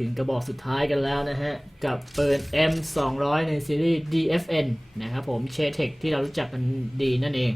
ถึงกระบอกสุดท้ายกันแล้วนะฮะ กับปืน M 2 0 0 ในซีรีส์ DFN นะครับผมเชเทคที่เรารู้จักกันดีนั่นเอง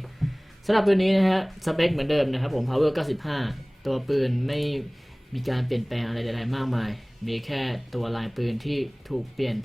สำหรับปืนนี้นะฮะ สเปคเหมือนเดิมนะครับผม power 95 ตัวปืนไม่มีการเปลี่ยนแปลงอะไรใดๆมากมาย มีแค่ตัวลายปืนที่ถูกเปลี่ยน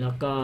แล้วก็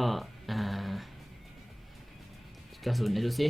กระสุนเดี๋ยวดูสิ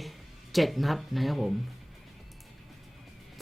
เจ็ดนัดนะครับผม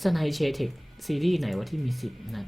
สไนเชเทคซีรีส์ไหนวะที่มีสิบนัด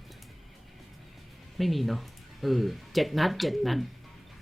ไม่มีเนาะเออเจ็ดนัดเจ็ดนัด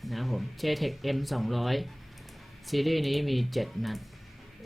นะครับผมเชเทค M สองร้อยซีรีส์นี้มีเจ็ดนัด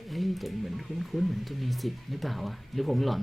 เอ้ยแต่เหมือนคุ้นๆเหมือนจะมีสิบหรือเปล่าวะหรือผมหลอน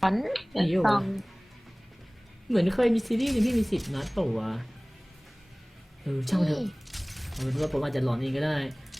ฝันมีอยู่ตองเหมือนเคยมีซีรีส์หนึงที่มีสิบนัดเปล่าวะเออช่างมันเถอะเอาเป็นว่าผมอาจจะหลอนเองก็ได้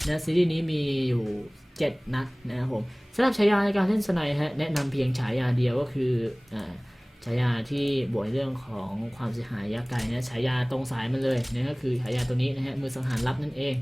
นะซีรีส์นี้มีอยู่7นัดนะครับผมสำหรับฉายาในการเล่นสไนฮะแนะนำเพียงฉายาเดียวก็คืออ่าฉายาที่บวกเรื่องของความเสียหายยะไกลนะฉายาตรงสายมันเลยนะก็คือฉายาตัวนี้นะฮะมือสังหารลับนั่นเอง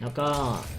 แล้วก็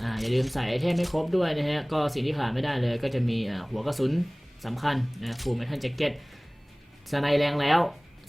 ออย่าลืมใส่ไอเทมไม่ครบด้วยนะฮะก็สิ่งที่ขาดไม่ได้เลยก็จะมีหัวกระสุนสำคัญนะฟูลเมทัลแจ็คเก็ตสไนแรงแล้ว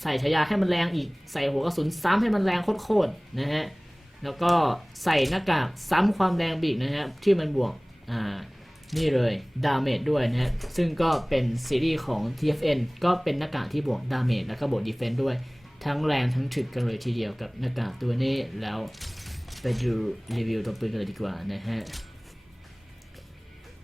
ใส่ฉายาให้มันแรงอีกใส่หัวกระสุนซ้ำให้มันแรงโคตรๆนะฮะแล้วก็ใส่หน้ากากซ้ำความแรงบีกนะฮะที่มันบวกอ่า นี่เลยดาเมจด้วยนะฮะซึ่งก็เป็นซีรีส์ของ TFN ก็เป็นหน้ากากที่บวกดาเมจแล้วก็บวกดีเฟนต์ด้วย ทั้งแรงทั้งถึกกันเลยทีเดียวกับหน้ากากตัวนี้แล้วไปดูรีวิวตัวปืนกันเลยดีกว่านะฮะ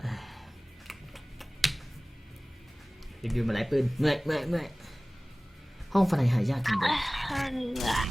อ่ารีวิวมาหลายปืนเมื่อยเมื่อยเมื่อยห้องฟันไหนหายากจริงเลย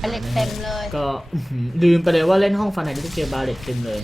อเล็กเต็มเลย ก็อื้อหือลืมไปเลยว่าเล่นห้องฟันไหนจะเจอบาเลตเต็มเลย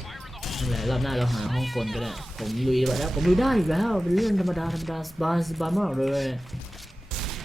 นั่นแหละรอบหน้าเราหาห้องกลก็ได้ ผมลุยไปแล้ว ผมลุยได้อยู่แล้ว เป็นเรื่องธรรมดาธรรมดาสบายสบายมากเลย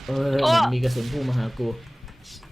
เออมันมีกระสุนพุ่งมาหากู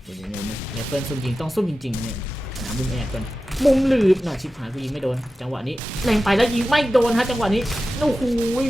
เดี๋ยวนี้นะไรเฟิลซุ่มยิงต้องซุ่มจริงๆเนี่ยหามุมแอบกันมุมหลืบหน่อยชิบหายกูยิงไม่โดน จังหวะนี้แรงไปแล้วยิงไม่โดนฮะจังหวะนี้โอ้โห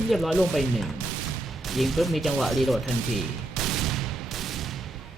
เรียบร้อยลงไปหนึ่งยิงปุ๊บมีจังหวะรีโหลดทันที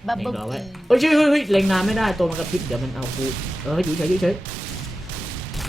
บับเล็เบิ้งลรอไว้เอ้ยเฮ้ยเฮ้ยเฮ้ยเล็งนานไม่ได้ตัวมันกระพริบเดี๋ยวมันเอากูเอออยู่เฉยอยู่เฉย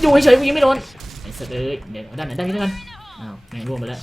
อยู่เฉยกูยิงไม่โดนไอ้สัตว์เอ้ยเดี๋ยวเอาด้านไหนด้านนี้แล้วกันอ้าวแม่งร่วงไปแล้ว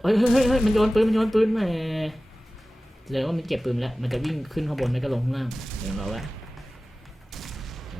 เฮ้ยเฮ้ยเฮ้ยเฮ้ยมันโยนปืนมันโยนปืนแหมเลยว่ามันเก็บปืนแล้ว มันจะวิ่งขึ้นข้างบนไม่ก็ลงข้างล่างเดี๋ยวรอไว้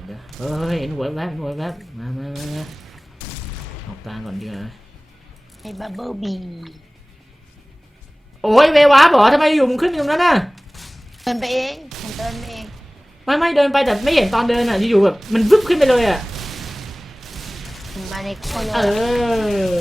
เดี๋ยวเฮ้ยเห็นหัวแวบเห็นหัวแวบมามามามาออกตาก่อนดีกว่าไอ้บับเบิ้ลบีโอ้ยเววาบอกทำไมอยู่มึงขึ้นตรงนั้นน่ะเดินไปเองผมเดินไปเอง ไม่ไม่เดินไปแต่ไม่เห็นตอนเดินอะอยู่ๆแบบมันวึบขึ้นไปเลยอะผมมาในคนเอ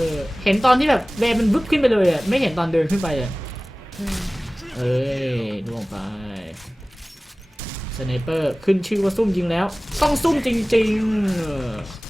อ เห็นตอนที่แบบเบนมันวึบขึ้นไปเลยอะไม่เห็นตอนเดินขึ้นไปอะมเอ้ยล่วงไปสไนเปอร์ขึ้นชื่อว่าซุ่มยิงแล้ว ต้องซุ่มจริง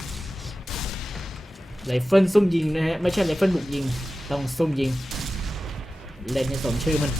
ๆไรเฟิลซุ่มยิงนะฮะไม่ใช่ไรเฟิลบุกยิง ต้องซุ่มยิง เล่นให้สมชื่อมัน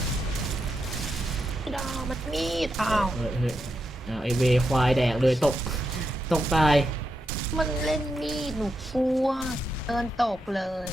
ดามันมีดอ้าวเฮ้ยเฮ้ยเอาไอเวควายแดกเลยตก ตกตาย มันเล่นมีดหนูกลัวเดินตกเลย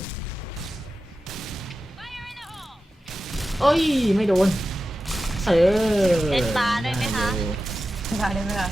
เอ้ย ไม่โดน เออเล่นตาได้ไหมคะได้ไหมล่ะ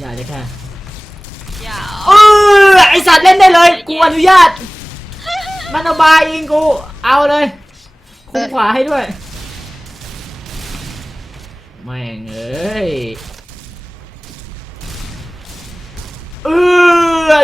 อย่าเลยค่ะอย่าเออไอสัตว์เล่นได้เลย กูอนุญาต มันเอาบายเองกู เอาเลยคุมขวาให้ด้วย แม่งเอ้ย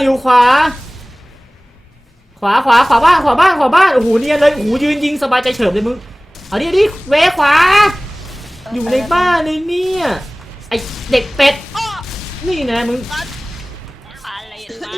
อยู่ขวา ขวาขวาขวาบ้านขวาบ้านขวาบ้านโอ้โหเนียนเลยโอ้โหยืนยิงสบายใจเฉิบเลยมึงเอาดิเอาดิเวขวา อยู่ในบ้านเลยเนี่ยไอเด็กเป็ดนี่นะมึง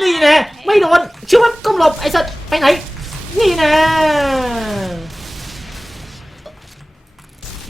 นี่นะไม่โดนเชื่อว่าก้มหลบไอ้สัตว์ไปไหน นี่นะ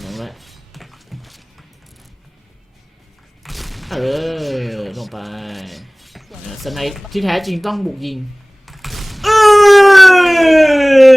ลงไว้เออลงไป สไนป์ที่แท้จริงต้องบุกยิงเอ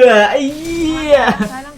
อไอ้เหี้ยซ้ายล่าง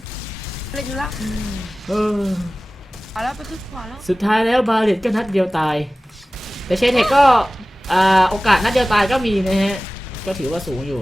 เล่นอยู่ล่างเออขวาแล้วไปขึ้นขวาแล้วสุดท้ายแล้วบาเลตก็นัดเดียวตาย แต่เชนเทคก็อ่าโอกาสนัดเดียวตายก็มีนะฮะ ก็ถือว่าสูงอยู่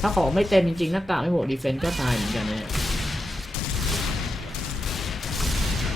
ถ้าของไม่เต็มจริงๆหน้ากากไม่บวกดีเฟนต์ก็ตายเหมือนกันนะฮะ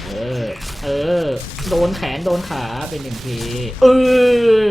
เออ เออ โดนแขนโดนขาเป็นหนึ่งที เอ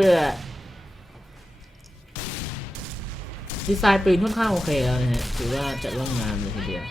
อ ดีไซน์ปืนค่อนข้างโอเคแล้วนะฮะถือว่าจะร่องงานเลยทีเดียว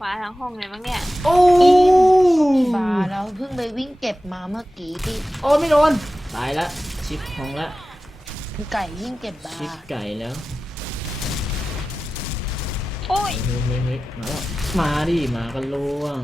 ฟ้าทั้งห้องเลยมั้งเนี่ย โอ้บาแล้วเพิ่งไปวิ่งเก็บมาเมื่อกี้ที่โอ้ไม่โดน ตายละ ชิปของละ ไก่ยิ่งเก็บบาชิปไก่แล้ว โอ้ยเฮ้ยเฮ้ยเฮ้ยมาแล้วมาดิมากันล่วง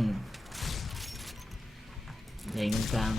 เล็งกลาง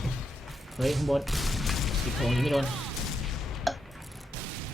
เฮ้ยข้างบนชิปของยิงไม่โดน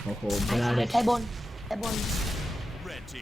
โอ้โหเวลาเด็ดใช้บนใช้บน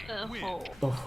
เออโหโอ้โห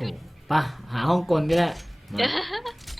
ป่ะหาห้องกลก็ได้มา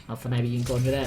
เอาฟนไปยิงกลก็ได้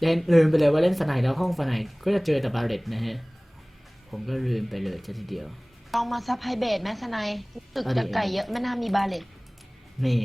เล่นลืมไปเลยว่าเล่นฟนแล้วห้องฟนก็จะเจอแต่บาเรตนะฮะ ผมก็ลืมไปเลยจะทีเดียว ลองมาซับไฮเบดแม่สไนยรู้สึกเอาดิจะไก่เยอะไม่น่ามีบาเลตนี่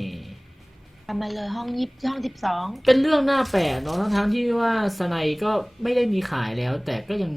ทำมาเลยห้องยิบห้องสิบสองเป็นเรื่องน่าแปลกเนาะทั้งๆที่ว่าสไนก็ไม่ได้มีขายแล้ว แต่ก็ยัง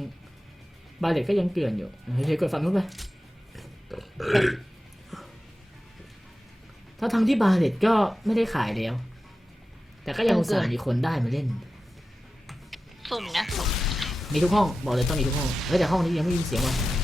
บาเรตก็ยังเกลื่อนอยู่เฮ้ยๆกดฟังนู้นไปถ้าทั้งที่บาเรตก็ไม่ได้ขายแล้ว แต่ก็ยังอุตส่าห์มีคนได้มาเล่น สุ่มนะสุ่มมีทุกห้องบอกเลยต้องมีทุกห้องเฮ้ยแต่ห้องนี้ยังไม่มีเสียงว่ะเนาะ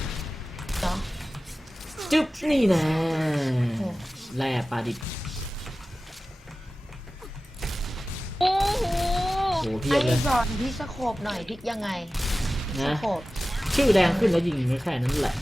จึ๊บนี่แน่โอ้แร่ปลาดิบ โอ้โหโอ้โหเพียให้บเลยสอนพี่สโคบหน่อยพี่ยังไงสนะ โคบชื่อแดงขึ้นแล้วยิงไม่แค่นั้นแหละ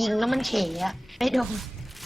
ยิงแล้วมันเฉยอะไม่โดน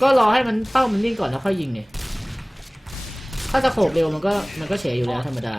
ก็รอให้มันเป้ามันนิ่งก่อนแล้วค่อยยิงเนี่ย ถ้าจะโขบเร็วมันก็มันก็เฉยอยู่แล้วธรรมดา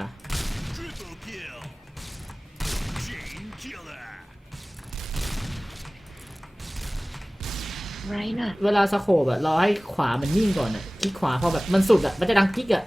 ไรน่ะเวลาสโคบอะรอให้ขวามันนิ่งก่อนอะคลิกขวาพอแบบมันสุดอะมันจะดังกิ๊กอะ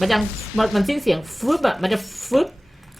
มันยังมันมันสิ้นเสียงฟึบอะมันจะฟึบ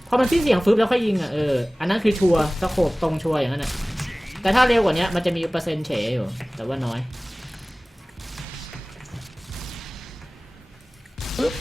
พอมันสิ้นเสียงฟึบแล้วค่อยยิงอะเอออันนั้นคือชัวร์สโคบตรงชัวร์อย่างนั้นอะแต่ถ้าเร็วกว่านี้มันจะมีเปอร์เซ็นต์เฉยอยู่ แต่ว่าน้อยปึ๊บ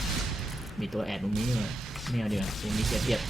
มีตัวแอดตรงนี้ด้วยไม่เอาดีกว่าตรงนี้เสียเปรียบ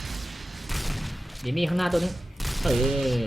เดี๋ยวมีข้างหน้าตัวนึงเออ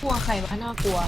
กลัวใครวะน่ากลัว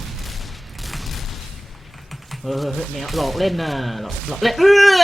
เออเฮ้ยแมวหลอกเล่นน่ะหลอกหลอกเล่นเออ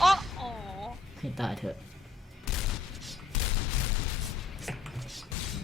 โอ้โหให้ตายเถอะ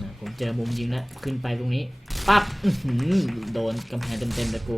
อะผมเจอมุมยิงแล้วขึ้นไปตรงนี้ปั๊บอื้อหือโดนกำแพงเต็มๆเลยกู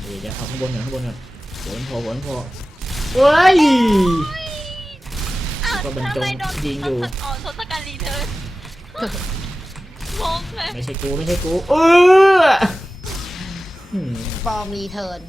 เดี๋ยวจะเอาข้างบนก่อนข้างบนก่อนหัวมันพอหัวมันพอเฮ้ย อ้าวก็บรรจงทำไมโดนยิงอยู่ อ๋อทศกัณฐ์รีเทิร์นงงเลย ไม่ใช่กูไม่ใช่กูเออหืม ฟอร์มรีเทิร์น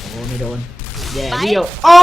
โอ้ไม่โดน แย่เดียวอ๋อ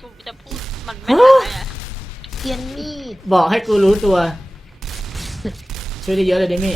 กูจะพูดมันไม่ได้อะเทียนมีดบอกให้กูรู้ตัว ช่วยได้เยอะเลยได้ไหม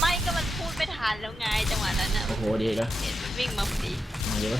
ไม่ก็มันพูดไม่ทันแล้วไงจังหวะนั้นน่ะโอ้โหดีแล้วเห็นมันวิ่งมาพอดีมาเยอะ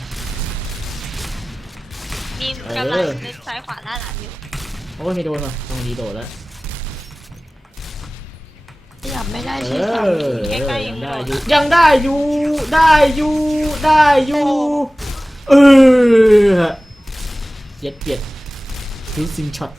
มีมเออกำลังนึกซ้ายขวาหน้าหลังอยู่โอ้ยไม่โดนว่ะตรงนี้โดดแล้วขยับไม่ได้เอใช่ไหมอยังได้อยู่ยังได้อยู่ได้อยู่ได้อยู่เออเจ็ดเปียดฟิซิงช็อต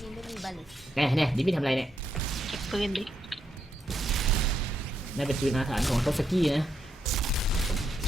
นี่ไม่มีบาเลตแน่แน่ดิไม่ทำอะไรเนี่ยเก็บปืนดินั่นเป็นปืนอาถรรพ์ของโตสกี้นะ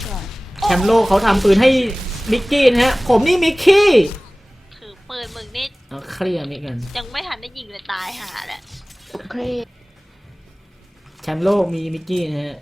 ช่วยแชมป์โลกเขาทำปืนให้ มิกกี้นะฮะ ผมนี่มิกกี้ถือปืนมึงนี่เอาเคลียร์มิกกัน ยังไม่ทันได้ยิงเลยตายหาแหละเครดแชมป์โลกมีมิกกี้นะฮะ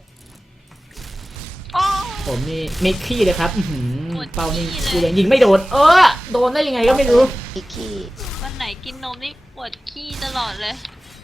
โอ้ผมนี่มิกกี้เลยครับอื้อหือหมดเป้านี่ที่เลยกูยังยิงไม่โดน เออ โดนได้ยังไงก็ไม่รู้อีกขี้วันไหนกินนมนี่ปวดขี้ตลอดเลย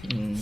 อืม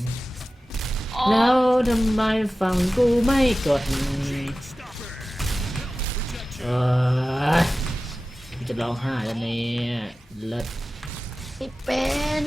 อ๋อแล้วทำไมฝั่งกูไม่กดเออกู จะร้องไห้แล้วเนี่ยเลิศไม่เป็น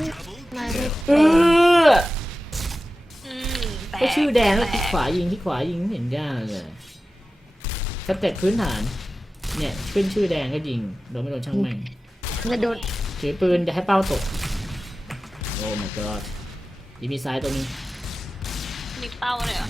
นายไม่เอเป็นออืมแปลก็ชื่อแดงแล้วปลที่ขวายิงที่ขวายิงไม่เห็นยากเลยสเต็ปพื้นฐาน เนี่ยขึ้นชื่อแดงก็ยิงโดนไม่โดนช่างแม่งไม่โดนถือปืนจะให้เป้าตก โอ้ my god ยีมีซ้ายตัวนี้ มีเป้าเลยเหรอ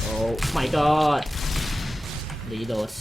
โอ้ my god รีโดส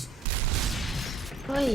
เฮ้ย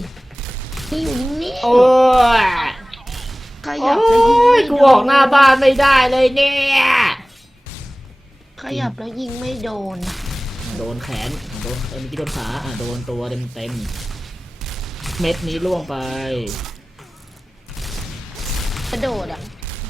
นี่อยู่นี่โอ้ยขโอ้ยับแล้วยิงยไม่กูโดออกหน้าบ้านไม่ได้เลยเนี่ยขยับแล้วยิงไม่โดน โดนแขนอะโดนเออเมื่อกี้โดนขาอะโดนตัวเต็มเต็มๆเม็ดนี้ล่วงไปกระโดดอะ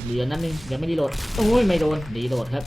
เหลือนัดนึงยังไม่ดีโหลดโอ้ยไม่โดนดีโหลดครับ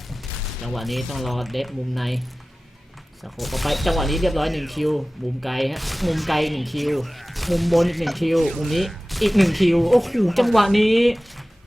จังหวะนี้ต้องรอเดฟมุมใน สโคปเอาไปจังหวะนี้เรียบร้อยหนึ่งคิวมุมไกลฮะมุมไกลหนึ่งคิวมุมบนอีกหนึ่งคิวมุมนี้อีกหนึ่งคิวโอ้โหจังหวะนี้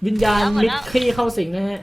วิญญาณมิดคลี่เข้าสิงนะฮะ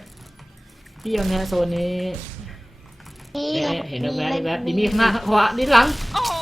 เยี่ยมนะฮะโซนนี้นี่เอ๊ะเห็นแวบๆแวบๆดีมีข้างหน้าข้างขวาดีหลังโอ้โห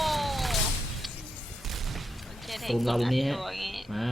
โอเคซูมเราตรงนี้ฮะตัวงี้มา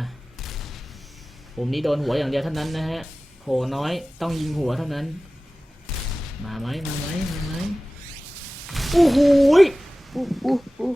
ผมนี้โดนหัวอย่างเดียวเท่านั้นนะฮะโหน้อยต้องยิงหัวเท่านั้น มาไหมมาไหมมาไหม โอ้โหยอู้อู้อู้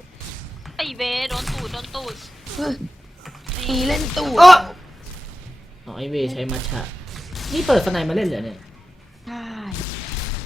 ไอเวโดนตูดโดนตูดเฮ้ยมีเล่นตู้เอ้อเอาไอเวใช้มัชชะนี่เปิดสไนมาเล่นเหรอเนี่ยใช่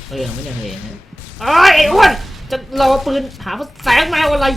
เออยังไม่ได้เห็นฮะไอ้ยไอ้อ้วนจะรอปืนหาว่าแสงแมวอะไร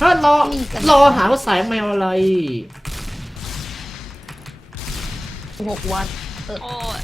ฮะรอรอหาว่าแสงแมวอะไรหกวันโอ้ย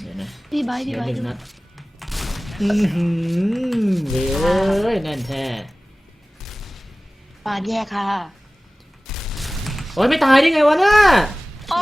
เดี๋ยวนะพี่ไบร์ทพี่เดี๋ยวไบร์หนึ่งทนัด อือหือเว้ยแน่นแท้ปาดแย่ค่ะ โอ้ยไม่ตายได้ไงวะน่ะโอ้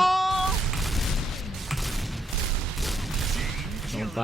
ลงไป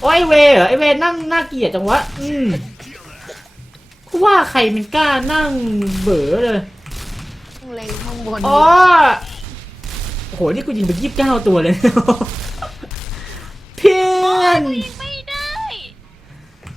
โอ้ยไอ้เวเหรอไอเวนั่งน่าเกลียดจังวะ อืมกูว่าใครมันกล้านั่งเบ๋อเลย เล็งข้างบนอ๋อโห นี่กูยิงไปยี่สิบเก้าตัวเลยเพื่ อนยิงไม่ได้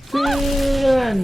เพื่อน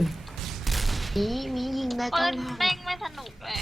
มีมียิงได้เอต้อองแม่งไม่สนุกเลย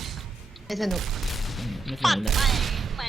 ไม่สนุก ไม่ถึปัดงเลยไปแหม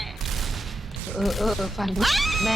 เออเออเออฟันทุกแม่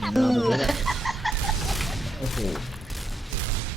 เอาดูแล้วเนี่ยโอ้โห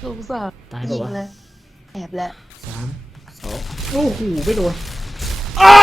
ลูกสาวตายยิปะงวะเลยแอบแล้วสามสองโอ้โหไม่โดนอ้า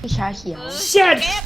พี่ชาเขียว เออเช็ดเก็บ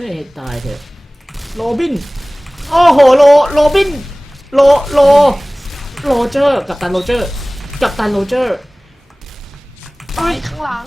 เฮ้ยตายเถอะโรบิน โอ้โหโลโรบินโลโลโรเจอร์กับตันโรเจอร์ กับตันโรเจอร์ไปข้างหลัง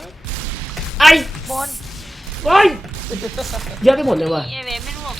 ไอ้บนไอ้ยเยอะไปหมดเลยว่ะไอเวไม่ร่วง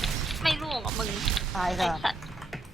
ไม่ร่วงกับมึงตายไอค่ะสัตว์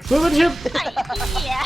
เฮ้ยมันชิบไอ้เหี้ย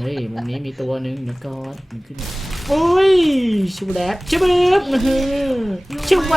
เฮ้ยมุมนี้มีตัวหนึ่งเดี๋ยวก่อนมันขึ้นมาอุ้ยชูแดดชิบึบนะฮะชิแว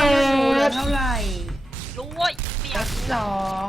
เหลือดเท่าไหร่รู้เว้ยเปียก สอง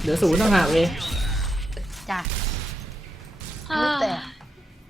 เหลือศูนย์ต่างหากเลยจ้ะไม่แตก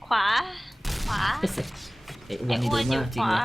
ขวา ขวาไอ้เสร็จไอ้อ้วไอ้นนี่อ้วดูนอยู่มากจริขงวาเลย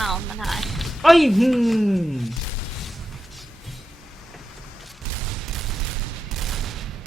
อ้าวมันหายไอ้ยหืม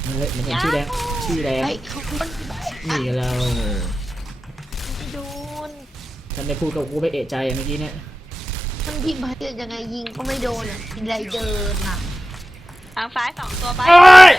เฮ้ยมันเห็นชื่อแดงชื่อแดงเฮ้ยเขาคนไปนี่เราไม่โดนท่านได้พูดกับกูไปเอะใจเมื่อกี้เนี่ย มันพี่ไบร์ทยังไงยิงก็ไม่โดนอะทีไรเดินอะทางซ้ายสองตัวไปเอ้ย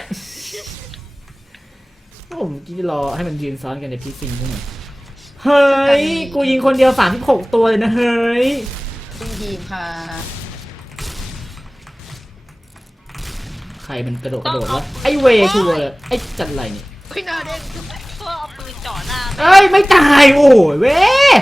ผมกี้รอให้มันยืนซ้อนกันในพีซิงขึ้นหน่อยเฮ้ย กูยิงคนเดียวสามสิบหกตัวเลยนะเฮ้ยเป็นทีมค่ะ ใครมันกระโดดกระโดดวะไอเวชัวร์เลยไอจันไรเนี่ยพี่นาเด้งเพื่อเอาปืนจ่อหน้าเอ้ย ไม่ตาย โอ้ยเว้ย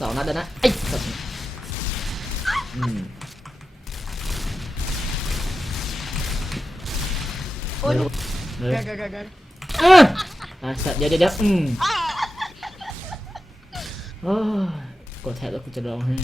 สองนัดแล้วนะไอ้สัตว์ อืมโอ้ยเฮ้ยเดี๋ยวเดี๋ยวเดี๋ยวเดี๋ยวเอออะสัตว์เดี๋ยวเดี๋ยวเดี๋ยวอืมโอ้ยกดแท็บแล้วกูจะร้องไห้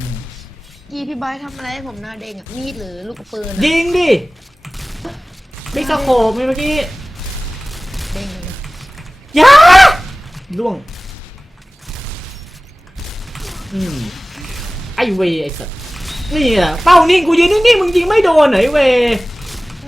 กี้พี่ไบร์ททำอะไรให้ผมหน้าเด้งอะมีดหรือลูกปืนอะยิงดิบิ๊กสโคปเมื่อกี้เด้งเลยอยาล่วง อืมไอเวไอสัตว์ นี่อะเป้านิ่งกูยืนนิ่งๆมึงยิงไม่โดนเหรอไอเว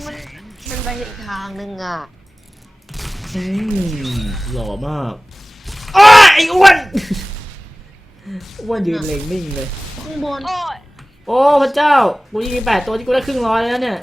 มันมันไปอีกทางหนึ่งอะอืมหล่อมากอ้าไอ้อ้วนอ้วนยืนเล็งนิ่งเลย ข้างบนโอ้ยโอ้พระเจ้ากูยิงไปแปดตัวที่กูได้ครึ่งร้อยแล้วเนี่ย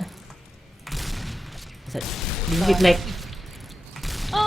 ไอ้สัตว์ยิงติดเหล็ก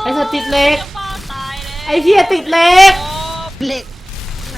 ไอ้สัตว์ติดเหล็ก จะบ้าตายเลยไอ้เหี้ยติดเหล็กโอ้เหล็ก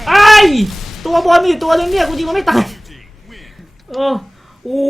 ไอ้ตัวบอลมีอยู่ตัวนึงเนี่ยกูยิงมันไม่ตาย เออโอ้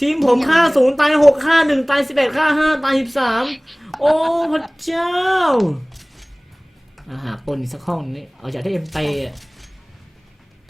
ทีมผมฆ่าศูนย์ตายหกฆ่าหนึ่งตายสิบเอ็ดฆ่าห้าตายสิบสามโอ้พระเจ้าอาหาปนอีกสักห้องนี่เอาจากได้เอ็มเตอะ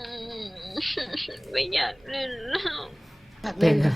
อืมไม่อยากเล่นแล้วแบบเป็เล่นนไง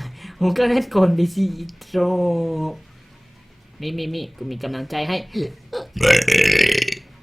ผมก็เล่นกลบีซีโตรมีมีมีกูมีกำลังใจให้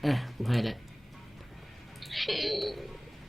เอ้ยกูให้แล้ว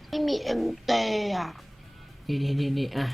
ไม่มีเอ็มเตอะ นี่นี่นี่นี่อะ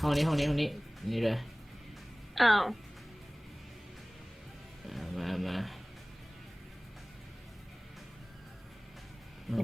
ห้องนี้ห้องนี้ห้องนี้นี่เลยอ้าวอะมามา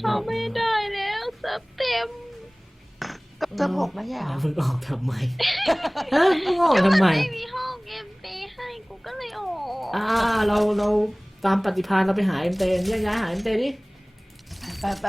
เอาไม่ได้แล้วเซิร์ฟเต็มก็เติมหกแล้วอย่าแล้วมึงออกทำไมฮะมึงออกทำไม ไม่มีห้องเอ็มเให้กูก็เลยออกอ่าเราเราตามปฏิภาณเราไปหาเอ็มเตแยกย้ายหาเอ็มเตดิ ไปไป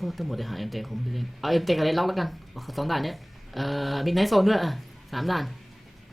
พวกทั้งหมดไปหาเอ็มเตผมไปเล่นเอาเอ็มเตกับเลนล็อกแล้วกันเอาสองด่านเนี้ยเอ่อมีไนท์โซนด้วยอะสามด่าน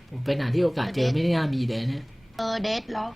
ผมไปด่านที่โอกาสเจอไม่ได้น่ามีเลยเนี่ยเออเดทล็อก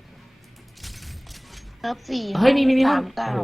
เซิร์ฟสี่เฮ้ยมีมีมีห้อสางมเก้าโอ้โห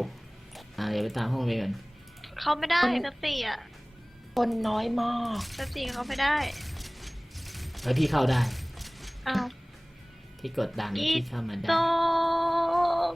อ่าเดี๋ยวไปตามห้องไปกันเขาไม่ได้เซิร์ฟสี่อะคนน้อยมากเซิร์ฟสี่เขาไม่ได้แล้วพี่เข้าได้อ้าวพี่กดดังอีพี่เข้ามาได้จบ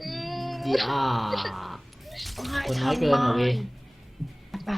อืมดีอ่าต้องให้ คนน้อยเกินเหรอเว้ยไป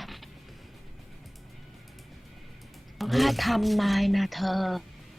ต้องให้ทำไมนะเธอ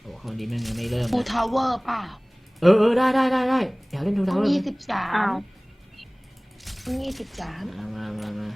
โอ้ห้องนี้แม่งยังไม่เริ่มบูนะทาวเวอร์เปล่าเออเออได้ได้ได้ได้อยากเล่นดูต้ทาอวงเวอร์ยี่สิบสาอ้ามวต้องยี่สิบสามมามามามา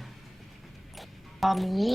ตอนนี้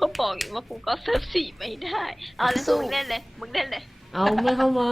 ก็บอกอยู่ว่ากูก็เซิร์ฟสี่ไม่ได้ เอาแล้วสู้มึงเล่นเลย มึงเล่นเลย เอาไม่เข้ามา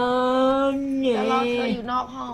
เงี้แล้วรอเธออยู่นอกห้อง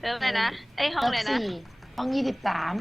เซิร์ฟเลยนะไอยห้องเซิร์ฟเลยนะสี่ ห้องยี่สิบสาม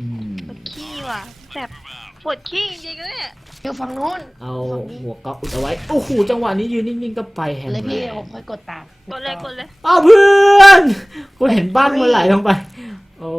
อืมปวดขี้ว่ะ แบบปวดขี้จริงๆเลยเนี่ยอยู่ฝั่งนู้นเอาหัวก๊อกอุดเอาไว้ โอ้โห จังหวะนี้ยืนนิ่งๆ ก็ไปแฮมเลยพี่แล้ผมค่อยกดตามกดเลยกดเลยอ้าวเพื่อนกูเห็นบ้านมันไหลลงไป โอ้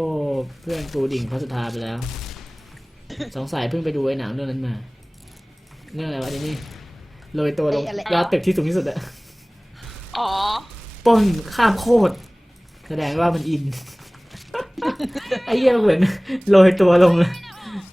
เพื่อนกูดิ่งพระสุธาไปแล้ว สงสัยเพิ่งไปดูไอ้หนังเรื่องนั้นมา เรื่องอะไรวะทีนี่เลยตัวลงยอดตึกที่สูงที่สุดอะอ๋อ ปล้นข้ามโคตร แสดงว่ามันอิน ไอ้เหี้ยเหมือนโรยตัวลงเลย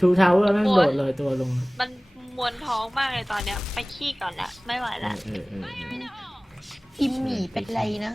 ทูเท้าแล้วแม่งโดดโรยตัวลงมันมวนท้องมากเลยตอนเนี้ย ไปขี้ก่อนละไม่ไหวเอละอเออเออเออพิมหมี่เป็นไรนะ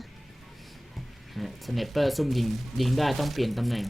ฮะสเนปเปอร์ซุ่มยิงยิงได้ต้องเปลี่ยนตำแหน่ง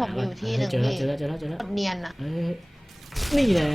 ผมอยู่ที่หนึ่งเจอแล้วพี่เจอแล้วเจอแล้วเจอแล้วเนียนอะเอ้ยนี่แหละ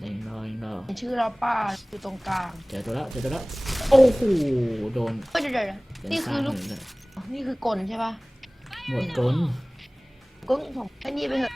เด้งรอเด้งรอเป็นชื่อเราป้าอยู่ตรงกลางเจอตัวแล้วเจอตัวแล้วโอ้โหโดนเฮ้ยเดี๋ยวเดี๋ยวเดี๋ยวเดินี่คือลูกข้ามเลยนี่คือกลใช่ปะหมดกลก็ผมไอ้นี่ไปเถอะ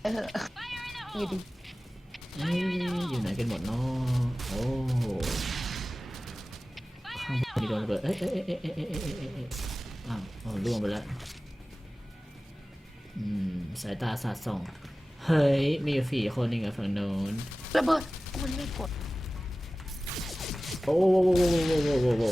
ไปเถอะอยู่ดีเอ้ยอยู่ไหนกันหมดเนาะโอ้โหข้างบนมีโดนระเบิดเอ้ยเอ้ยเอ้ยเอ้ยเอ้ยเอ้ยเอ้ยเอ้ยอ้าวอ๋อล่วงไปแล้วอืมสายตาสาดส่อง เฮ้ย มีอยู่สี่คนเองอะฝั่งโน้นระเบิดมันไม่กดโอ้โหโอ้โหโอ้โหโอ้โหโอ้โห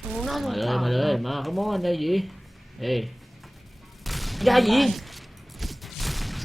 โอ้น่าสงมาเลสายรมาเลยมาขมอนยายหยีเอ้ยยายหยี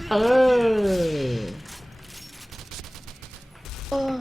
เออเออ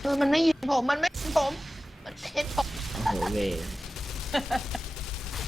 เออมันไม่ยินผมมันไม่ยินผม มันเห็นผมโอ้โหเวย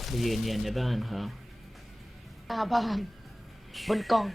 ไปยืนเย็นในบ้านเขาหน้าบ้านบนกล่อง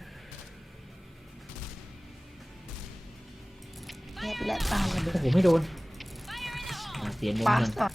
แอบและตามกันดูโอ้โหไม่โดนอะเปลี่ยนมุมปากันสอน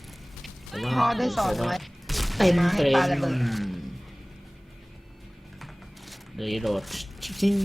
แต่ว่าพ่อได้สอนไว้ เต็มมาให้เต็ปาระเบิมดรีโหลดชิง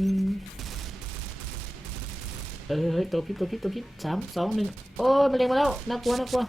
เออเฮ้ยตัวพิษตัวพิษตัวพิษสามสองหนึ่งโอ้ยมันเล็งมาแล้วน่ากลัวน่ากลัว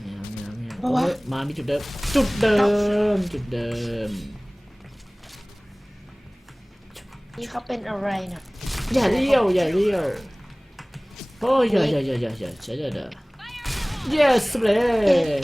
เงี้ยเงี้ยเงี้ยโอ้ยมามีจุดเดิม จุดเดิมจุดเดิม นี่เขาเป็นอะไรน่ะอย่าเลี้ยวอย่าเลี้ยว โอ้ยยยยาอย่าอย่าอย่าอย่าใช่เด้อ yes เลย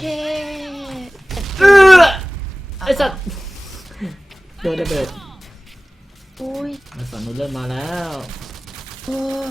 เออไอสัตว์โดนระเบิดอุ้ยมาสอนนู้นเริ่มมาแล้วเออ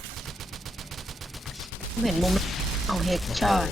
เห็นมุมเอาเฮดช็อย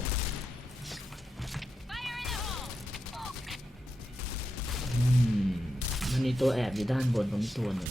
มันมีตัวแอบอยู่ด้านบนของตัวหนึ่ง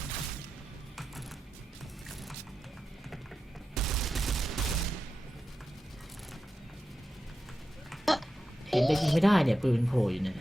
เห็นแต่ยิงไม่ได้เนี่ยปืนโผล่อยู่เนี่ย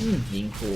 อืมยิงครู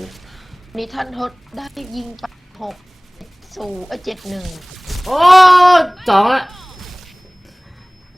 นี่ท่านทศได้ยิงไปหกศูนย์เจ็ดหนึ่งโอ้สองละ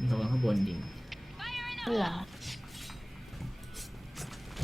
ระวังข้างบนยิงเหรอ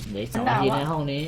เหลืออกสองมันด่าทีวะในห้องนี้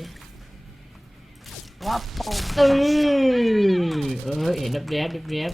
ว่าโปรเออเออเห็นแวบแวบแวบแวบ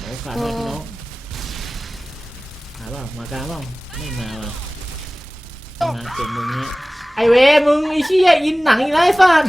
โอกาสมาพี่น้องหาเปล่ามากลางเปล่า ไม่มาว่ะไม่มาเจ็บมึงเนี้ยไอเวมึงไอเชี่ยอินหนังอีกแล้วไอ้สัส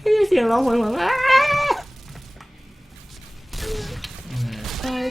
เฮ้ยเสียงร้องโหยหวนว้า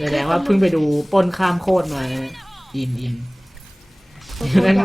แสดงว่าเพิ่งไปดูปล้นข้ามโคตรมานะฮะอินอินแม่ง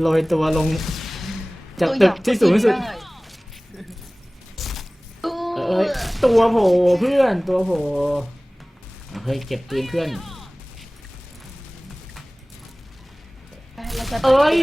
โรยตัวลง จากตึกที่สูงที่สุด เอ้ยตัวโผล่เพื่อนตัวโผล่อะเฮ้ยเก็บปืนเพื่อน เราจะเอ้ย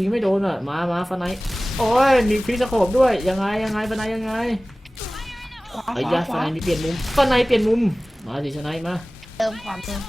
ยิงไม่โดนอะมามาฟันไนโอ้ยมีคริสโคบด้วยยังไงยังไงฟันไนยังไงขวาไอ้ขยาวาขฟันวาไนมีเปลี่ยนมุมฟันไนเปลี่ยนมุมมาสิชนายมาเติมความเติม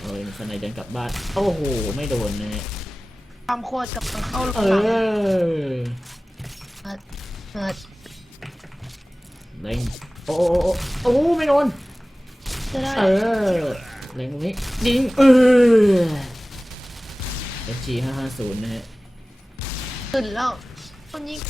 เอ้ยฟันไนเดินกลับบ้านโอ้โหไม่โดนนะฮะความโคตรกับมันเข้าลงเอหลังอเปิดเล็งโอ้โอ้โอ้โอ้โอ้ไม่โดนจะได้เออเล็งตรงนี้ยิงเออ SG ห้าห้าศูนย์นะฮะตื่นแล้วคนยิง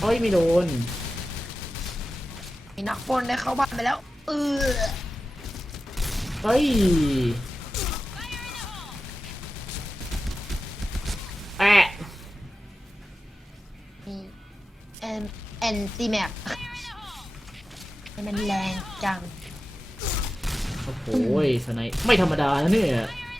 โอ้ยไม่โดน มีนักปล้นได้เข้าบ้านไปแล้ว เออเฮ้ยแอะ มีแอนแอนซีแม็กมันแรงจัง โอ้โหสไนป์ไม่ธรรมดานะเนี่ย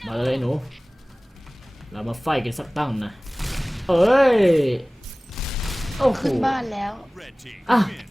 มาเลยหนู เรามาไฟกันสักตั้งนะ เอ้ย โอ้โห ขึ้นบ้านแล้ว Red team Ah. win.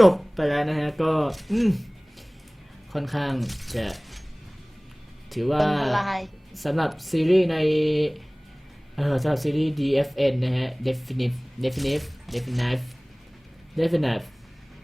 จบไปแล้วนะฮะ ก็อืมค่อนข้างจะ ถือว่าเป็นลายสำหรับซีรีส์ใน เออสำหรับซีรีส์ DFN นะฮะ Definitive Definitive Definitive Definitive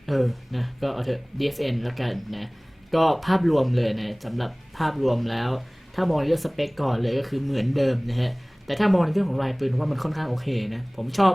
เออ นะ ก็เอาเถอะ DFN แล้วกันนะ ก็ภาพรวมเลยนะสำหรับภาพรวมแล้ว ถ้ามองในเรื่องสเปคก่อนเลยก็คือเหมือนเดิมนะฮะ แต่ถ้ามองในเรื่องของลายปืนผมว่ามันค่อนข้างโอเคนะ ผมชอบ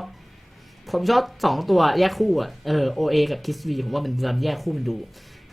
ผมชอบสองตัวแยกคู่อะ เออ OA กับ Kiss V ผมว่ามันลำแยกคู่มันดู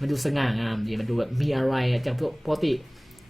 มันดูสง่างามดี มันดูแบบมีอะไรจากปกติ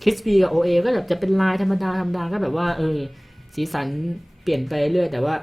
คิสบีกับ OA ก็แบบจะเป็นลายธรรมดาธรรมดาก็แบบว่า เออ สีสันเปลี่ยนไปเรื่อยแต่ว่า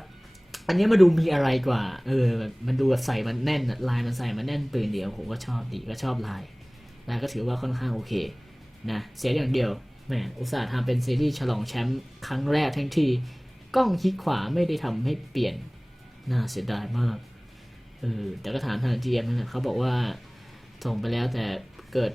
อันนี้มาดูมีอะไรกว่า เออ มันดูแบบใส่มันแน่นลายมันใส่มันแน่นปืนเดียวผมก็ชอบดีก็ชอบลายลายก็ถือว่าค่อนข้างโอเคนะเสียอย่างเดียว แหมอุตส่าห์ทำเป็นซีรีส์ฉลองแชมป์ครั้งแรกทั้งทีกล้องคลิกขวาไม่ได้ทำให้เปลี่ยน น่าเสียดายมากเออแต่ก็ถามทาง GM นะเขาบอกว่าส่งไปแล้วแต่เกิด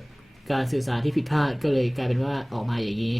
การสื่อสารที่ผิดพลาดก็เลยกลายเป็นว่าออกมาอย่างนี้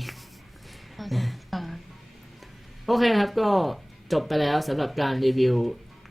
อ่าโอเคครับก็จบไปแล้วสำหรับการรีวิว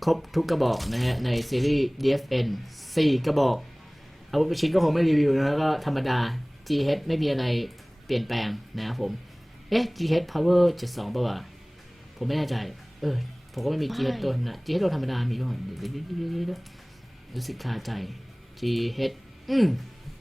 ครบทุกกระบอกนะฮะในซีรีส์ DFN 4 กระบอกอาวุธประชิดก็คงไม่รีวิวนะก็ธรรมดา GH ไม่มีอะไรเปลี่ยนแปลงนะครับผม เอ๊ะ GH Power 72ป่าวะผมไม่แน่ใจ เออ ผมก็ไม่มี GH ตัวนะ GH ตัวธรรมดา มีก่อนเดี๋ยวเดี๋ยวเดี๋ยวเดี๋ยวเดี๋ยวรู้สึกคาใจ GH อืม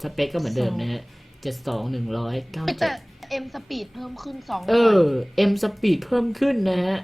สเปคก็เหมือนเดิมนะฮะ72 197แต่เอ็มสปีดเพิ่มขึ้นสองเออ M Speed เพิ่มขึ้นนะฮะ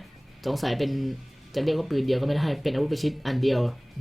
สงสัยเป็นจะเรียกว่าปืนเดียวก็ไม่ได้ เป็นอาวุธประชิดอันเดียว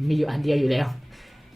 มีอยู่อันเดียวอยู่แล้ว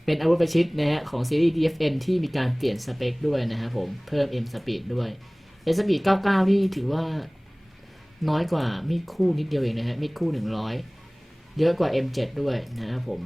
เป็นอาวุธประชิดนะฮะของซีรีส์ DFN ที่มีการเปลี่ยนสเปคด้วยนะฮะผม เพิ่ม M Speed ด้วย M Speed 99 นี่ถือว่าน้อยกว่ามีดคู่นิดเดียวเองนะฮะ มีดคู่ 100 เยอะกว่า M7 ด้วยนะครับผม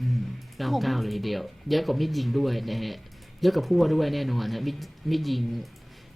อืม99เลยทีเดียว เยอะกว่ามีดยิงด้วยนะฮะ เยอะกว่าพั่วด้วยแน่นอนนะมีดมีดยิง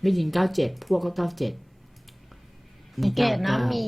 มีดยิง 97พั่วก็97สังเกตนะมี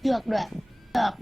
เชือกด้วยเชือก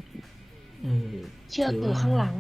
เออเชือกอยู่ข้างหลัง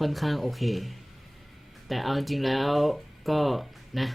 ค่อนข้างโอเค แต่เอาจริงแล้วก็นะ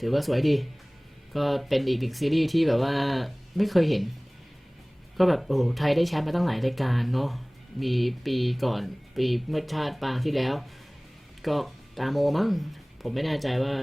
ถือว่าสวยดี ก็เป็นอีกหนึ่งซีรีส์ที่แบบว่าไม่เคยเห็น ก็แบบโอ้โหไทยได้แชมป์มาตั้งหลายรายการเนาะมีปีก่อนปีเมื่อชาติปางที่แล้ว ก็ตาโมมั้งผมไม่แน่ใจว่า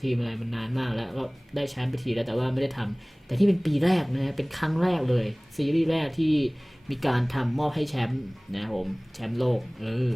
ทีมอะไรมันนานมากแล้วก็ได้แชมป์ไปทีแล้วแต่ว่าไม่ได้ทำแต่ที่เป็นปีแรกนะฮะเป็นครั้งแรกเลย ซีรีส์แรกที่มีการทำมอบให้แชมป์นะครับผมแชมป์โลกเออ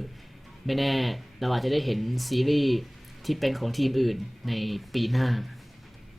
ไม่แน่เราอาจจะได้เห็นซีรีส์ที่เป็นของทีมอื่นในปีหน้า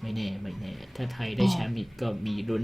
ไม่แน่ไม่แน่ ถ้าไทยได้แชมป์อีกก็มีลุ้น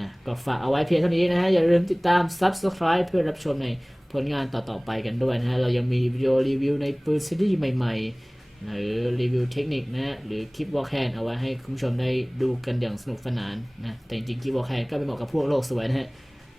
นะก็ฝากเอาไว้เพียงเท่านี้นะฮะ อย่าลืมติดตาม Subscribe เพื่อรับชมในผลงานต่อ ๆ ไปกันด้วยนะฮะ เรายังมีวิดีโอรีวิวในปืนซีรีส์ใหม่ ๆ หรือรีวิวเทคนิคนะฮะหรือคลิปวอลแคนเอาไว้ให้คุณผู้ชมได้ดูกันอย่างสนุกสนานนะ แต่จริงๆคลิปวอลแคนก็ไม่เหมาะกับพวกโลกสวยนะฮะ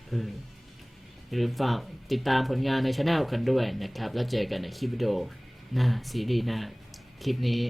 เอออย่าลืมฝาก ติดตามผลงานในช anel กันด้วยนะครับ แล้วเจอกันในคลิปวิดีโอหน้าซีรีส์หน้า คลิปนี้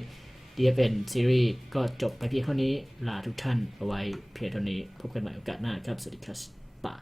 เดียเป็นซีรีส์ก็จบไปเพียงเท่านี้ลาทุกท่านเอาไว้เพียงเท่านี้พบกันใหม่โอกาสหน้าครับ สวัสดีครับบา